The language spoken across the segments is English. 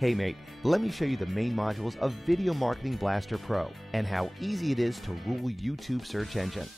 Hey mate, let me show you the main modules of Video Marketing Blaster Pro and how easy it is to rule YouTube search engine.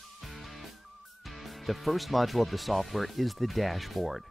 The first module of the software is the dashboard.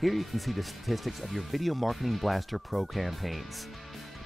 Here you can see the statistics of your Video Marketing Blaster Pro campaigns.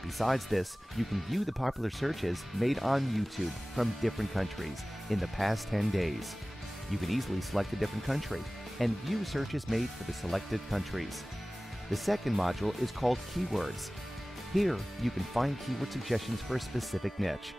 Besides this, you can view the popular searches made on YouTube from different countries in the past 10 days. You can easily select a different country and view searches made for the selected countries. The second module is called Keywords. Here, you can find keyword suggestions for a specific niche.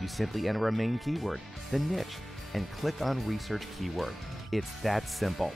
You simply enter a main keyword, the niche, and click on Research Keyword. It's that simple.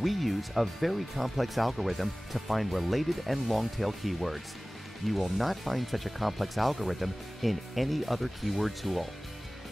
We use a very complex algorithm to find related and long tail keywords. You will not find such a complex algorithm in any other keyword tool.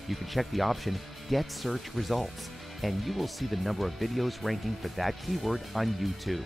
You can check the option Get Search Results, and you will see the number of videos ranking for that keyword on YouTube.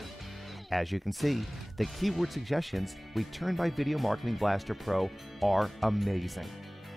As you can see, the keyword suggestions returned by Video Marketing Blaster Pro are amazing.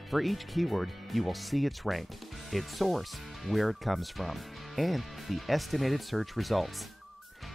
For each keyword, you will see its rank, its source, where it comes from, and the estimated search results.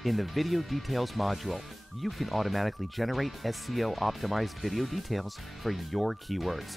In the Video Details module, you can automatically generate SEO optimized video details for your keywords.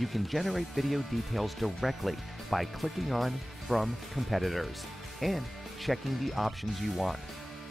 You can generate video details directly by clicking on From Competitors and checking the options you want.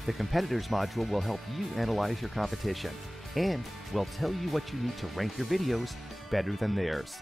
The Competitors module will help you analyze your competition and will tell you what you need to rank your videos better than theirs.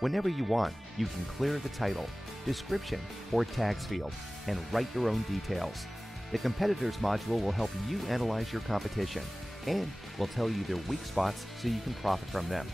Whenever you want, you can clear the title, description, or tags field and write your own details. The Competitors module will help you analyze your competition and will tell you their weak spots so you can profit from them.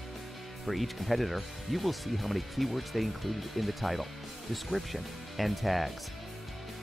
For each competitor, you will see how many keywords they included in the title, description, and tags.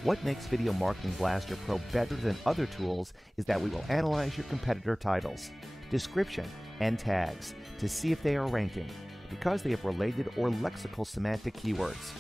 What makes Video Marketing Blaster Pro better than other tools is that we will analyze your competitor titles, description, and tags to see if they are ranking because they have related or lexical semantic keywords.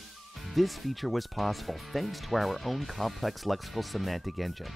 This feature was possible thanks to our own complex lexical semantic engine.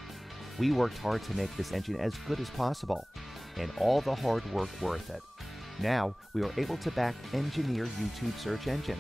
We worked hard to make this engine as good as possible, and all the hard work worth it. Now, we are able to back engineer YouTube search engine.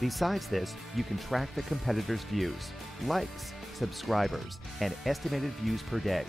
Besides this, you can track the competitors' views, likes, subscribers, and estimated views per day.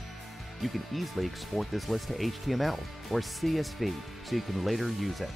You can easily export this list to HTML or CSV so you can later use it.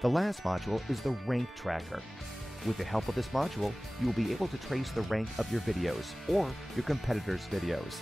The last module is the Rank Tracker. With the help of this module, you will be able to trace the rank of your videos or your competitors' videos.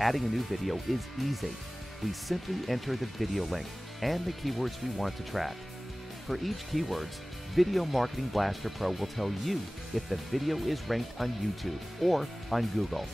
Adding a new video is easy. We simply enter the video link and the keywords we want to track. For each keywords, Video Marketing Blaster Pro will tell you if the video is ranked on YouTube or on Google.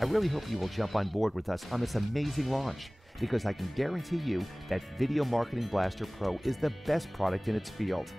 I really hope you will jump on board with us on this amazing launch because I can guarantee you that Video Marketing Blaster Pro is the best product in its field.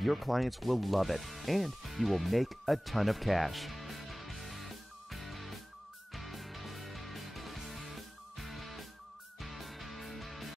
Your clients will love it and you will make a ton of cash.